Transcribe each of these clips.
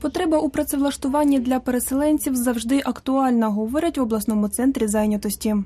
Потреба у працевлаштуванні для переселенців завжди актуальна, говорять в обласному центрі зайнятості.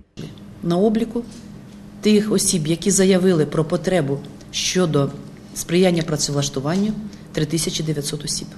на обліку тих осіб, які заявили про потребу щодо сприяння працевлаштуванню 3900 осіб.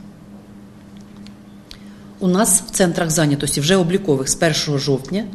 У нас в центрах зайнятості вже облікових з 1 жовтня,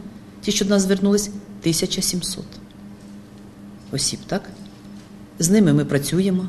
ті, що до нас звернулись, 1700 осіб, так? З ними ми працюємо.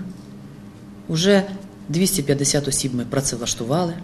Уже 250 осіб ми працевлаштували,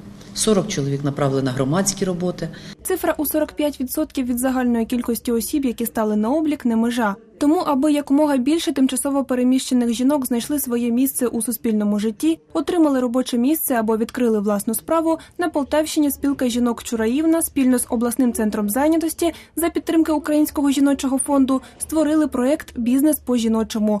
40 чоловік направили на громадські роботи, Цифра у 45% від загальної кількості осіб, які стали на облік, не межа. Тому, аби якомога більше тимчасово переміщених жінок знайшли своє місце у суспільному житті, отримали робоче місце або відкрили власну справу, на Полтавщині спілка жінок Чураївна спільно з обласним центром зайнятості за підтримки Українського жіночого фонду створили проект Бізнес по жіночому.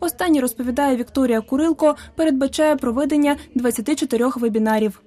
Останній розповідає Вікторія Курилко, передбачає проведення 24 вебінарів.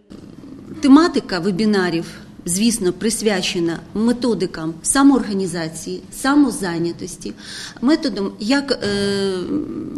Тематика вебінарів, звісно, присвячена методикам самоорганізації, самозайнятості, методом, як е,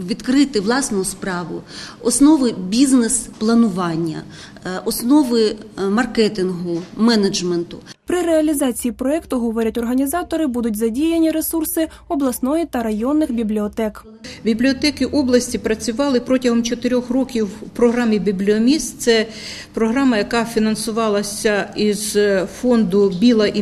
відкрити власну справу, основи бізнес-планування, е, основи е, маркетингу, менеджменту. При реалізації проекту, говорять організатори, будуть задіяні ресурси обласної та районних бібліотек. Бібліотеки області працювали протягом чотирьох років в програмі Бібліоміст. Це програма, яка фінансувалася із фонду Біла і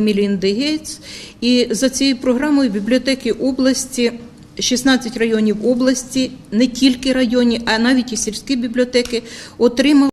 Мілінди Гейтс. І за цією програмою бібліотеки області. 16 районів області, не тільки районні, а навіть і сільські бібліотеки отримали